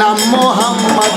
নাম মোহাম্মদ।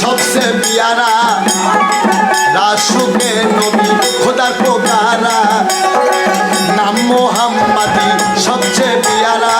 সবসে পিয়ারা রাসুকে নবী খোদার পোকারা নাম মোহাম্মদ সবচেয়ে পিয়ারা।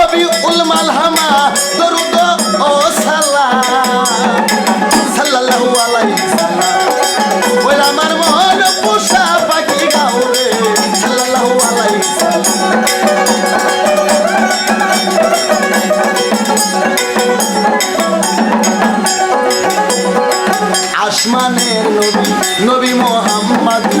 আসমানের নবী নবী মোহাম্মদী।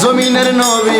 জমিনের নবী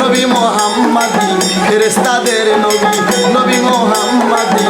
নবী মোহাম্মদী। ফেরেস্তাদের নবী নবী মোহাম্মদী।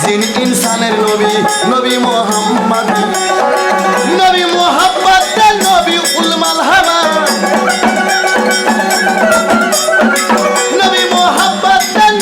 জিন ইনসানের নবী নবী মোহাম্মদী। নবী মোহাম্মদ নবী উলমাল হামা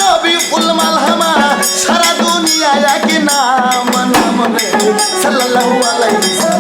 নবী উলমাল হামা সারা দুনিয়া এক নাম রে সাল্লাল্লাহু আলাইহি সাল্লাম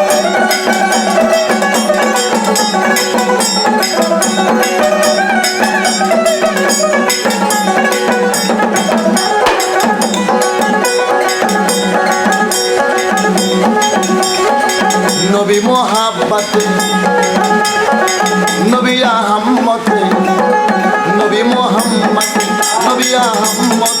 আহম্মদ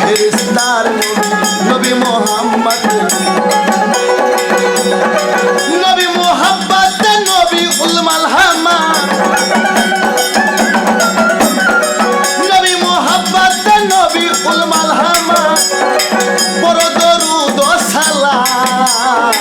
ফেরেশতার নবী মোহাম্মদ। নবী মোহাম্মদ, নবী উলমাল হামা নবী মোহাম্মদ, নবী উলমাল হামা বড় দরুদ সালাম।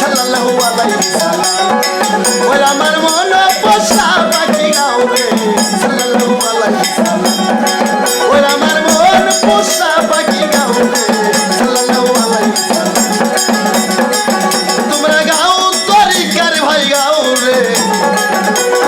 সাল্লাল্লাহু আলাইহি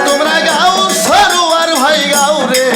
তোমরা গাও সরোয়ার ভাই, গাও রে।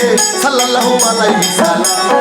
সাল্লাল্লাহু আলাইহি সাল্লাম।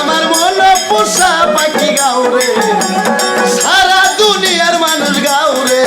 আমার মন পোষা পাখি, গাও রে। সারা দুনিয়ার মানুষ, গাও রে।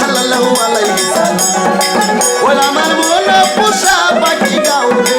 সাল্লাল্লাহু আলাইহি সাল্লাম। আমার মন পোষা পাখি, গাও রে।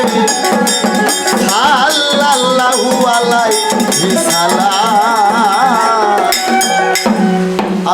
সাল্লাল্লাহু আলাইহি সাল্লাম।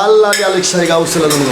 আল্লাহ, আলেক সাই গাও সাল্লাল্লাহু